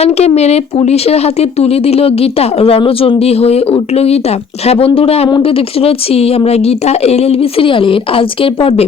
কৃপানকে মেরে পুলিশের হাতে তুলে দিল গীতা। রণচণ্ডী হয়ে উঠল গীতা। হ্যাঁ বন্ধুরা এমনটা দেখতে চলেছি আমরা গীতা এলএলবি সিরিয়ালের আজকের পর্বে।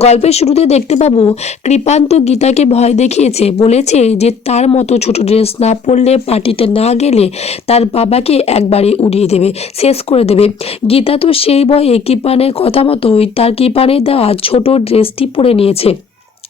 গল্পের শুরুতে দেখতে পাবো, কৃপান্ত গীতাকে ভয় দেখিয়েছে। বলেছে যে তার মতো ছোট ড্রেস না পরলে পার্টিতে না গেলে তার বাবাকে একবারে উড়িয়ে দেবে, শেষ করে দেবে। গীতা তো সেই ভয়ে কৃপানের কথা মতোই তার কৃপানের দেওয়া ছোট ড্রেসটি পরে নিয়েছে।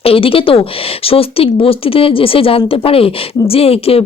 এইদিকে তো স্বস্তিক বস্তিতে এসে জানতে পারে যে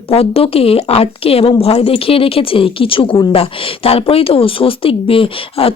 পদ্মকে আটকে এবং ভয় দেখিয়ে রেখেছে কিছু গুন্ডা। তারপরেই তো স্বস্তিক বে আহ,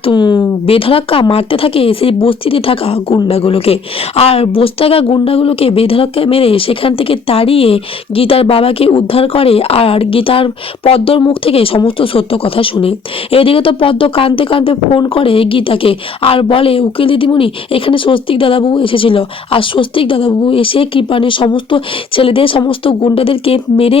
বেধড়াক্কা মারতে থাকে সেই বস্তিতে থাকা গুন্ডাগুলোকে। আর বসে থাকা গুন্ডাগুলোকে বেধড়াক্কা মেরে সেখান থেকে তাড়িয়ে গীতার বাবাকে উদ্ধার করে আর গীতার পদ্মর মুখ থেকে সমস্ত সত্য কথা শুনে। এদিকে তো পদ্ম কাঁদতে কাঁদতে ফোন করে গীতাকে আর বলে উকিল দিদিমণি এখানে স্বস্তিক দাদাবাবু এসেছিল। আর স্বস্তিক দাদাবাবু এসে কৃপানের সমস্ত ছেলেদের, সমস্ত গুন্ডাদেরকে মেরে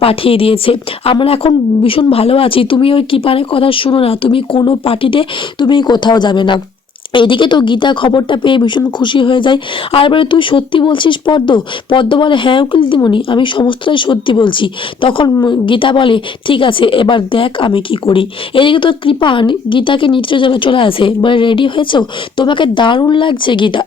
পাঠিয়ে দিয়েছে। আমরা এখন ভীষণ ভালো আছি। তুমি ওই কৃপানের কথা শুনো না। তুমি কোনো পার্টিতে তুমি কোথাও যাবে না। এদিকে তো গীতা খবরটা পেয়ে ভীষণ খুশি হয়ে যায়। আর বলে, তুই সত্যি বলছিস পদ্ম? পদ্ম বলে হ্যাঁ উকিল দিমণি আমি সমস্তটাই সত্যি বলছি। তখন গীতা বলে, ঠিক আছে, এবার দেখ আমি কি করি। এদিকে তো কৃপান গীতাকে নিচে চলে চলে আসে। বলে, রেডি হয়েছো? তোমাকে দারুণ লাগছে গীতা।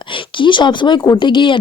কি সবসময় কোর্টে গিয়ে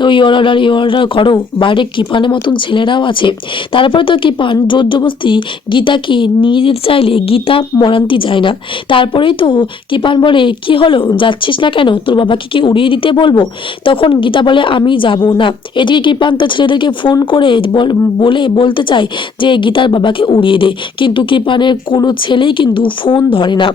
ওই অর্ডার, এই অর্ডার করো। বাইরে কৃপানের মতন ছেলেরাও আছে। তারপরে তো কৃপান জোর জবস্তি গীতাকে নিয়ে যেতে চাইলে গীতা মরান্তি যায় না। তারপরেই তো কৃপান বলে, কি হলো? যাচ্ছিস না কেন? তোর বাবাকে কি উড়িয়ে দিতে বলব? তখন গীতা বলে, আমি যাব না। এদিকে কৃপান তার ছেলেদেরকে ফোন করে বল- বলে, বলতে চায় যে, গীতার বাবাকে উড়িয়ে দে। কিন্তু কৃপানের কোনো ছেলেই কিন্তু ফোন ধরে না।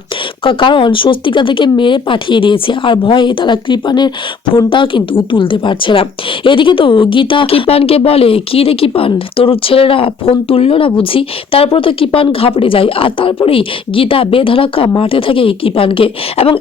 কারণ স্বস্তিকা থেকে মেরে পাঠিয়ে দিয়েছে আর ভয়ে তারা কৃপানের ফোনটাও কিন্তু তুলতে পারছে না। এদিকে তো গীতা কৃপানকে বলে, কি রে কৃপান? তোর ছেলেরা ফোন তুললো না বুঝি? তারপর তো কৃপান ঘাবড়ে যায়। আর তারপরেই গীতা বেধারাক্কা মাঠে থাকে কৃপানকে। এবং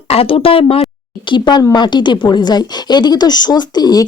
এতটাই মার কিপার মাটিতে পড়ে যায়। এদিকে তো স্বস্তিক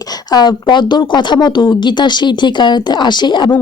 পদ্মর কথা মতো গীতা সেই ঠিকানাতে আসে এবং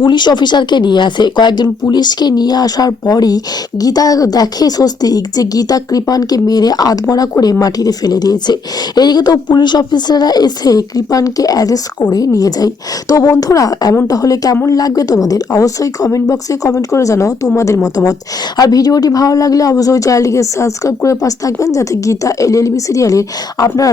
পুলিশ অফিসারকে নিয়ে আসে। কয়েকজন পুলিশকে নিয়ে আসার পরই গীতা দেখে স্বস্তিক যে গীতা কৃপানকে মেরে আধমরা করে মাটিতে ফেলে দিয়েছে। এদিকে তো পুলিশ অফিসাররা এসে কৃপানকে অ্যারেস্ট করে নিয়ে যায়। তো বন্ধুরা, এমনটা হলে কেমন লাগবে তোমাদের? অবশ্যই কমেন্ট বক্সে কমেন্ট করে জানাও তোমাদের মতামত। আর ভিডিওটি ভালো লাগলে অবশ্যই চ্যানেলটিকে সাবস্ক্রাইব করে পাশে থাকবেন যাতে গীতা এলএলবি সিরিয়ালের আপনারা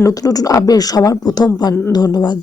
নতুন নতুন আপডেট সবার প্রথম পান। ধন্যবাদ।